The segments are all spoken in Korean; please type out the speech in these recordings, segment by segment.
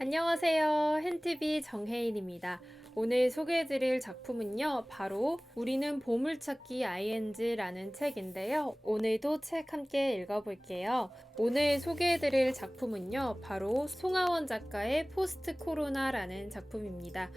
안녕하세요. 헨티비 정혜인입니다. 오늘 소개해드릴 작품은요, 바로 우리는 보물찾기 ING라는 책인데요. 오늘도 책 함께 읽어볼게요. 오늘 소개해드릴 작품은요, 바로 송하원 작가의 포스트 코로나라는 작품입니다.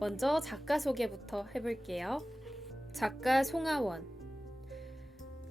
먼저 작가 소개부터 해볼게요. 작가 송하원.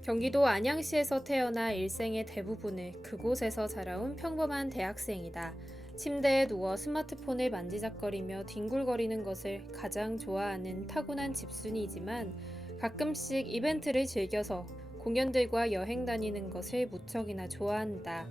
경기도 안양시에서 태어나 일생의 대부분을 그곳에서 자라온 평범한 대학생이다. 침대에 누워 스마트폰을 만지작거리며 뒹굴거리는 것을 가장 좋아하는 타고난 집순이지만 가끔씩 이벤트를 즐겨서 공연들과 여행 다니는 것을 무척이나 좋아한다.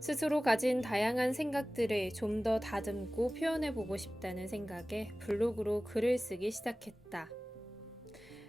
스스로 가진 다양한 생각들을 좀 더 다듬고 표현해보고 싶다는 생각에 블로그로 글을 쓰기 시작했다.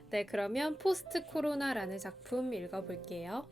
네, 그러면 포스트 코로나라는 작품 읽어볼게요.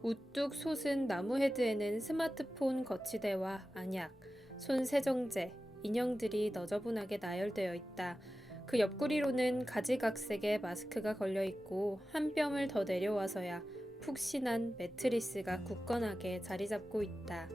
우뚝 솟은 나무 헤드에는 스마트폰 거치대와 안약, 손 세정제, 인형들이 너저분하게 나열되어 있다. 그 옆구리로는 가지각색의 마스크가 걸려 있고 한 뼘을 더 내려와서야 푹신한 매트리스가 굳건하게 자리 잡고 있다.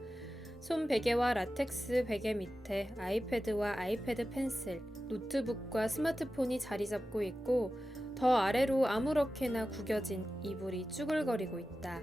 손 베개와 라텍스 베개 밑에 아이패드와 아이패드 펜슬, 노트북과 스마트폰이 자리 잡고 있고 더 아래로 아무렇게나 구겨진 이불이 쭈글거리고 있다.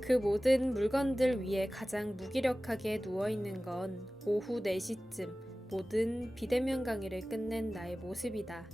그 모든 물건들 위에 가장 무기력하게 누워있는 건 오후 4시쯤 모든 비대면 강의를 끝낸 나의 모습이다.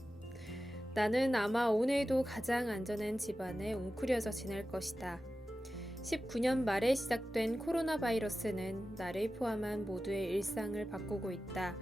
나는 아마 오늘도 가장 안전한 집안에 웅크려져 지낼 것이다. 19년 말에 시작된 코로나 바이러스는 나를 포함한 모두의 일상을 바꾸고 있다.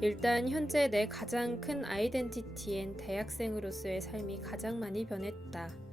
일단 현재 내 가장 큰 아이덴티티인 대학생으로서의 삶이 가장 많이 변했다.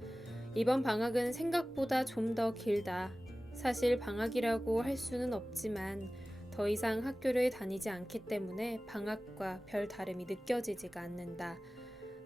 이번 방학은 생각보다 좀 더 길다. 사실 방학이라고 할 수는 없지만 더 이상 학교를 다니지 않기 때문에 방학과 별 다름이 느껴지지가 않는다.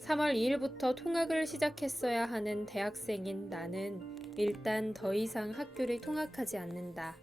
3월 2일부터 통학을 시작했어야 하는 대학생인 나는 일단 더 이상 학교를 통학하지 않는다.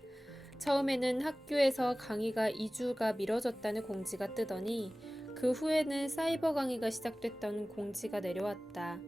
처음에는 학교에서 강의가 2주가 미뤄졌다는 공지가 뜨더니 그 후에는 사이버 강의가 시작됐던 공지가 내려왔다.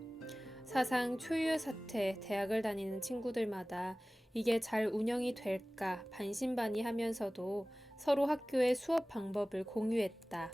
사상 초유의 사태 대학을 다니는 친구들마다 이게 잘 운영이 될까 반신반의 하면서도 서로 학교의 수업 방법을 공유했다.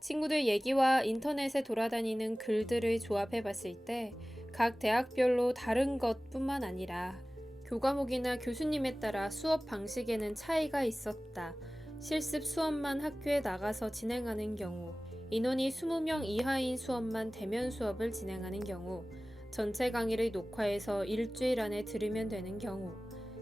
친구들 얘기와 인터넷에 돌아다니는 글들을 조합해 봤을 때 각 대학별로 다른 것 뿐만 아니라 교과목이나 교수님에 따라 수업 방식에는 차이가 있었다. 실습 수업만 학교에 나가서 진행하는 경우, 인원이 20명 이하인 수업만 대면 수업을 진행하는 경우, 전체 강의를 녹화해서 일주일 안에 들으면 되는 경우,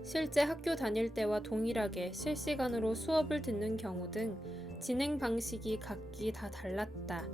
실제 학교 다닐 때와 동일하게 실시간으로 수업을 듣는 경우 등 진행 방식이 각기 다 달랐다.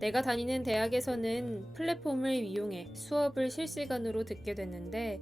내가 다니는 대학에서는 플랫폼을 이용해 수업을 실시간으로 듣게 됐는데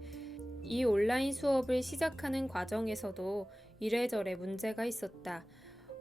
이 온라인 수업을 시작하는 과정에서도 이래저래 문제가 있었다.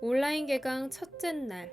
온라인 개강 첫째 날,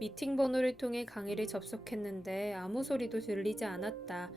미팅 번호를 통해 강의를 접속했는데 아무 소리도 들리지 않았다.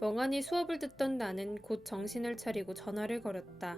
멍하니 수업을 듣던 나는 곧 정신을 차리고 전화를 걸었다.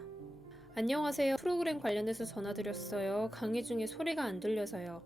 안녕하세요. 프로그램 관련해서 전화드렸어요. 강의 중에 소리가 안 들려서요.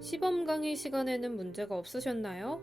시범 강의 시간에는 문제가 없으셨나요?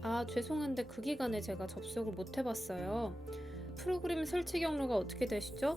아, 죄송한데 그 기간에 제가 접속을 못 해봤어요. 프로그램 설치 경로가 어떻게 되시죠?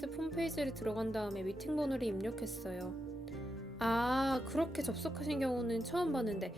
스 홈페이지를 들어간 다음에 미팅 번호를 입력했어요. 아, 그렇게 접속하신 경우는 처음 봤는데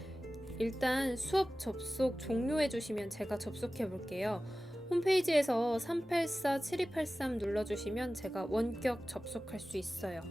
일단 수업 접속 종료해 주시면 제가 접속해 볼게요. 홈페이지에서 384-7283 눌러주시면 제가 원격 접속할 수 있어요.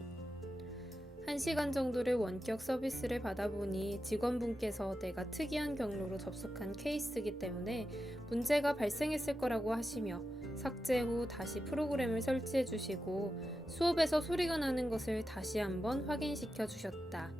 1시간 정도를 원격 서비스를 받아보니 직원분께서 내가 특이한 경로로 접속한 케이스이기 때문에 문제가 발생했을 거라고 하시며 삭제 후 다시 프로그램을 설치해 주시고 수업에서 소리가 나는 것을 다시 한번 확인시켜 주셨다.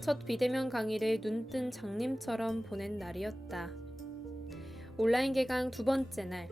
첫 비대면 강의를 눈뜬 장님처럼 보낸 날이었다. 온라인 개강 두 번째 날.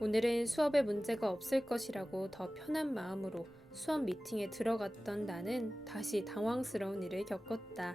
오늘은 수업에 문제가 없을 것이라고 더 편한 마음으로 수업 미팅에 들어갔던 나는 다시 당황스러운 일을 겪었다.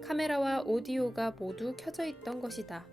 카메라와 오디오가 모두 켜져 있던 것이다.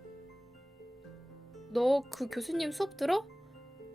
너 그 교수님 수업 들어?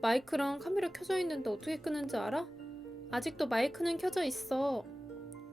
마이크랑 카메라 켜져 있는데 어떻게 끄는지 알아? 아직도 마이크는 켜져 있어.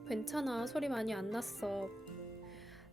괜찮아. 소리 많이 안 났어.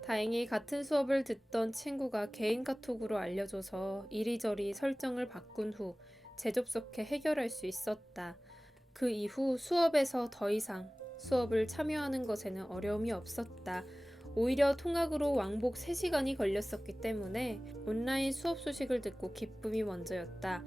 다행히 같은 수업을 듣던 친구가 개인 카톡으로 알려줘서 이리저리 설정을 바꾼 후 재접속해 해결할 수 있었다. 그 이후 수업에서 더 이상 수업을 참여하는 것에는 어려움이 없었다. 오히려 통학으로 왕복 3시간이 걸렸었기 때문에 온라인 수업 소식을 듣고 기쁨이 먼저였다.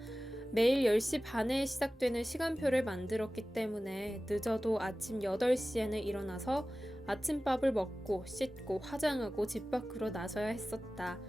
매일 10시 반에 시작되는 시간표를 만들었기 때문에 늦어도 아침 8시에는 일어나서 아침밥을 먹고 씻고 화장하고 집 밖으로 나서야 했었다.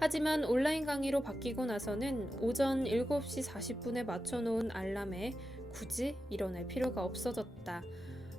하지만 온라인 강의로 바뀌고 나서는 오전 7시 40분에 맞춰놓은 알람에 굳이 일어날 필요가 없어졌다.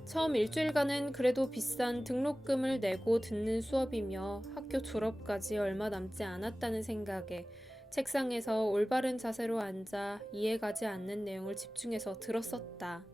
처음 일주일간은 그래도 비싼 등록금을 내고 듣는 수업이며 학교 졸업까지 얼마 남지 않았다는 생각에 책상에서 올바른 자세로 앉아 이해가지 않는 내용을 집중해서 들었었다.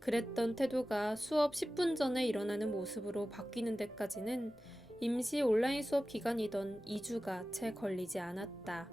그랬던 태도가 수업 10분 전에 일어나는 모습으로 바뀌는 데까지는 임시 온라인 수업 기간이던 2주가 채 걸리지 않았다.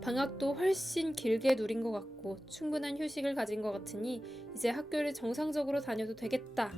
방학도 훨씬 길게 누린 것 같고 충분한 휴식을 가진 것 같으니 이제 학교를 정상적으로 다녀도 되겠다.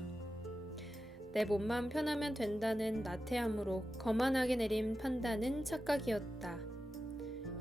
내 몸만 편하면 된다는 나태함으로 거만하게 내린 판단은 착각이었다.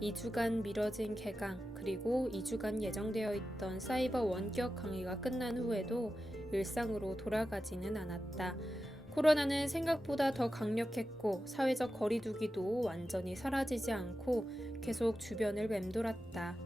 2주간 미뤄진 개강 그리고 2주간 예정되어 있던 사이버 원격 강의가 끝난 후에도 일상으로 돌아가지는 않았다. 코로나는 생각보다 더 강력했고 사회적 거리두기도 완전히 사라지지 않고 계속 주변을 맴돌았다.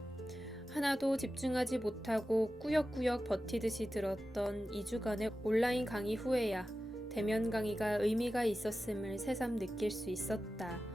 하나도 집중하지 못하고 꾸역꾸역 버티듯이 들었던 2주간의 온라인 강의 후에야 대면 강의가 의미가 있었음을 새삼 느낄 수 있었다.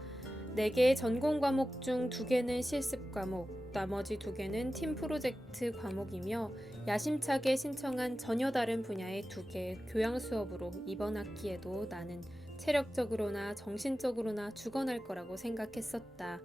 4개의 전공 과목 중 2개는 실습 과목, 나머지 2개는 팀 프로젝트 과목이며 야심차게 신청한 전혀 다른 분야의 2개의 교양 수업으로 이번 학기에도 나는 체력적으로나 정신적으로나 죽어날 거라고 생각했었다.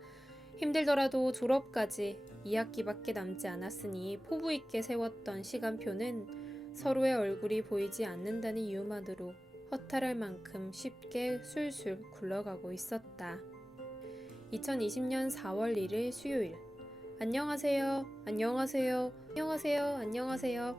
힘들더라도 졸업까지 2학기밖에 남지 않았으니 포부 있게 세웠던 시간표는 서로의 얼굴이 보이지 않는다는 이유만으로 허탈할 만큼 쉽게 술술 굴러가고 있었다. 2020년 4월 1일 수요일. 안녕하세요. 안녕하세요. 안녕하세요. 안녕하세요.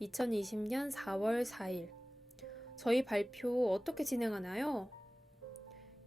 2020년 4월 4일. 저희 발표 어떻게 진행하나요?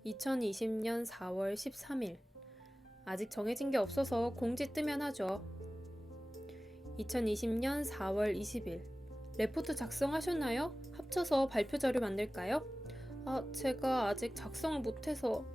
2020년 4월 13일. 아직 정해진 게 없어서 공지 뜨면 하죠. 2020년 4월 20일. 레포트 작성하셨나요? 합쳐서 발표 자료 만들까요? 아, 제가 아직 작성을 못해서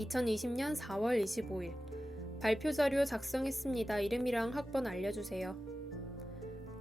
2020년 4월 25일 발표 자료 작성했습니다. 이름이랑 학번 알려주세요.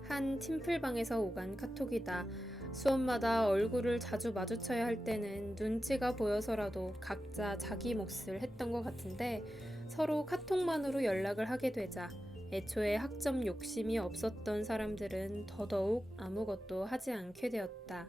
한 팀플방에서 오간 카톡이다. 수업마다 얼굴을 자주 마주쳐야 할 때는 눈치가 보여서라도 각자 자기 몫을 했던 것 같은데 서로 카톡만으로 연락을 하게 되자 애초에 학점 욕심이 없었던 사람들은 더더욱 아무것도 하지 않게 되었다.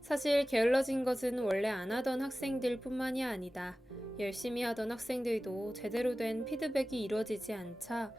사실 게을러진 것은 원래 안 하던 학생들 뿐만이 아니다. 열심히 하던 학생들도 제대로 된 피드백이 이루어지지 않자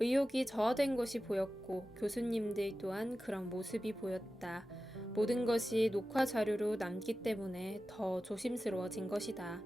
의욕이 저하된 것이 보였고 교수님들 또한 그런 모습이 보였다. 모든 것이 녹화 자료로 남기 때문에 더 조심스러워진 것이다.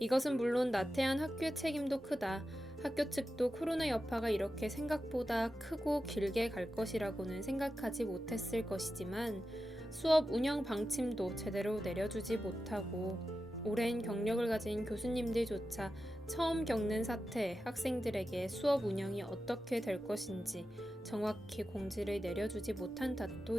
이것은 물론 나태한 학교의 책임도 크다. 학교 측도 코로나 여파가 이렇게 생각보다 크고 길게 갈 것이라고는 생각하지 못했을 것이지만 수업 운영 방침도 제대로 내려주지 못하고 오랜 경력을 가진 교수님들조차 처음 겪는 사태에 학생들에게 수업 운영이 어떻게 될 것인지 정확히 공지를 내려주지 못한 탓도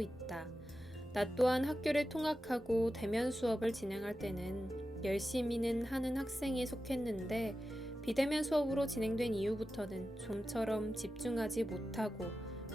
있다. 나 또한 학교를 통학하고 대면 수업을 진행할 때는 열심히는 하는 학생에 속했는데 비대면 수업으로 진행된 이후부터는 좀처럼 집중하지 못하고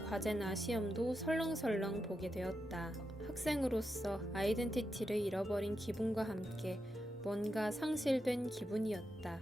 과제나 시험도 설렁설렁 보게 되었다. 학생으로서 아이덴티티를 잃어버린 기분과 함께 뭔가 상실된 기분이었다.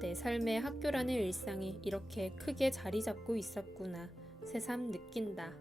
내 삶의 학교라는 일상이 이렇게 크게 자리 잡고 있었구나. 새삼 느낀다.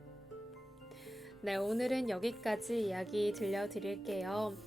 네, 오늘은 여기까지 이야기 들려드릴게요.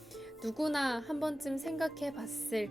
누구나 한 번쯤 생각해 봤을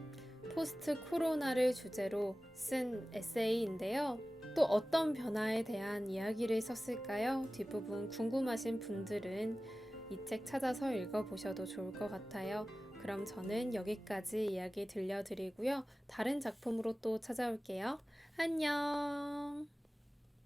포스트 코로나를 주제로 쓴 에세이인데요. 또 어떤 변화에 대한 이야기를 썼을까요? 뒷부분 궁금하신 분들은 이 책 찾아서 읽어보셔도 좋을 것 같아요. 그럼 저는 여기까지 이야기 들려드리고요. 다른 작품으로 또 찾아올게요. 안녕!